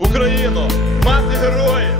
Україно, мати героїв,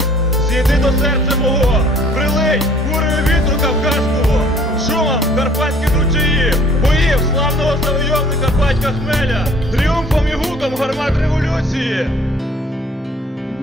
зійди до серця мого, прилий бурею вітру кавказького, шумом карпатських ручаїв, боїв славного завойовника батька Хмеля, тріумфом і гуком гармат революції,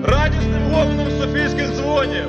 радісним гомоном софійських дзвонів.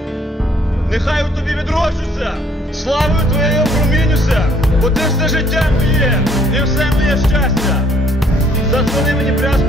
Нехай у тобі відроджуся, славою твоєю промінюся, бо ти все життя моє і все моє щастя. Зазвони мені пряскутом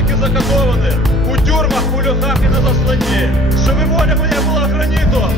Принеси зойки закатованих у тюрмах, у льохах і на засланні. Щоб і воля моя була гранітом,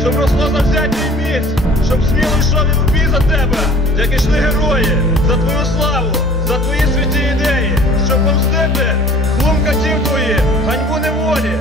щоб росло завзяття і міць, щоб сміло йшов і бій за тебе, як ішли герої, за твою славу, за твої святі ідеї, щоб помстити глум катів твоїх, ганьбу неволі,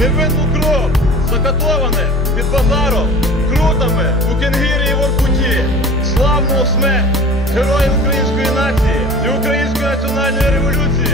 невинну кров, закатоване під базаром, крутами у Кенгірі і Воркуті, славну смерть героїв української нації і української національної революції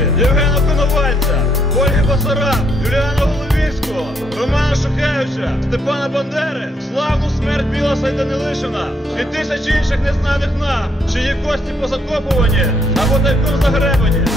Ольги Басара, Юліана Головіцького, Романа Шухевича, Степана Бандери, славну смерть Білоса і Данилишина і тисяч інших незнаних нам, чиї кості позакопувані або тайком загребані.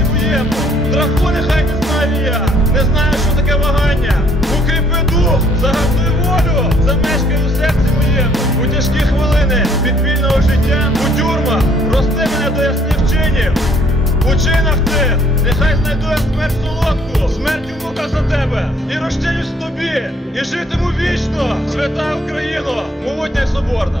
У чинах ти, нехай знайду я смерть солодку, смерть у за тебе, і розчинюсь тобі, і житиму вічно, свята Україно, могутня й соборна.